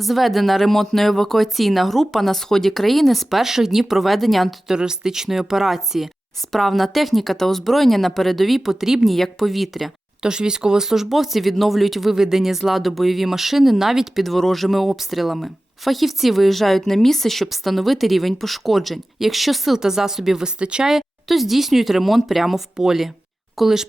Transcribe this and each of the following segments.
Зведена ремонтно-евакуаційна група на сході країни з перших днів проведення антитерористичної операції. Справна техніка та озброєння на передовій потрібні як повітря. Тож військовослужбовці відновлюють виведені з ладу бойові машини навіть під ворожими обстрілами. Фахівці виїжджають на місце, щоб встановити рівень пошкоджень. Якщо сил та засобів вистачає, то здійснюють ремонт прямо в полі. Коли ж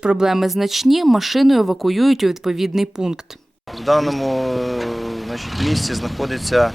проблеми значні, машину евакуюють у відповідний пункт. В даному е, значить, місці знаходиться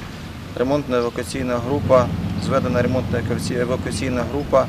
ремонтно-евакуаційна група, зведена ремонтно-евакуаційна група,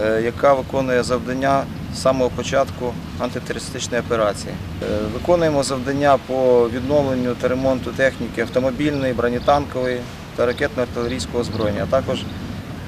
е, яка виконує завдання з самого початку антитерористичної операції. Е, Виконуємо завдання по відновленню та ремонту техніки автомобільної, бронетанкової та ракетно-артилерійського озброєння, а також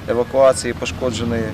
евакуації пошкодженої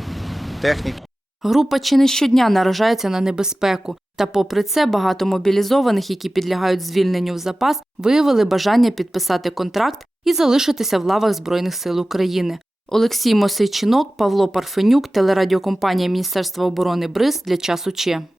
техніки. Група чи не щодня наражається на небезпеку. Та попри це багато мобілізованих, які підлягають звільненню в запас, виявили бажання підписати контракт і залишитися в лавах Збройних сил України. Олексій Мосичинок, Павло Парфенюк, телерадіокомпанія Міністерства оборони БРИЗ для часу Че.